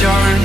charm.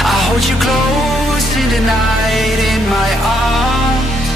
I hold you close in the night in my arms.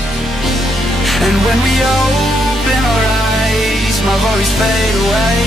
And when we open our eyes My worries fade away.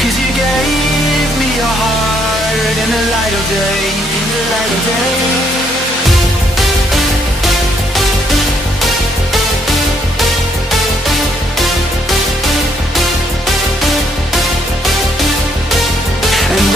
Cause you gave me your heart in the light of day In the light of day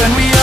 when we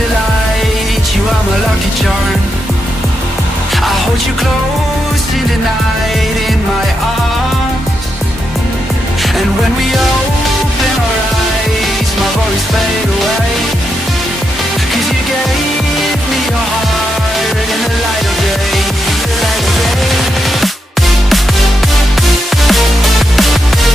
delight, you are my lucky charm. I hold you close in the night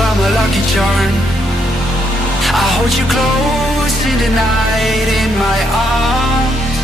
are my lucky charm. I hold you close in the night in my arms.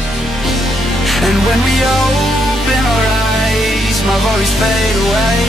And when we open our eyes, my worries fade away.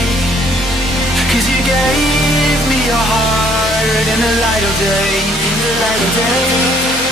'Cause you gave me your heart in the light of day, in the light of day.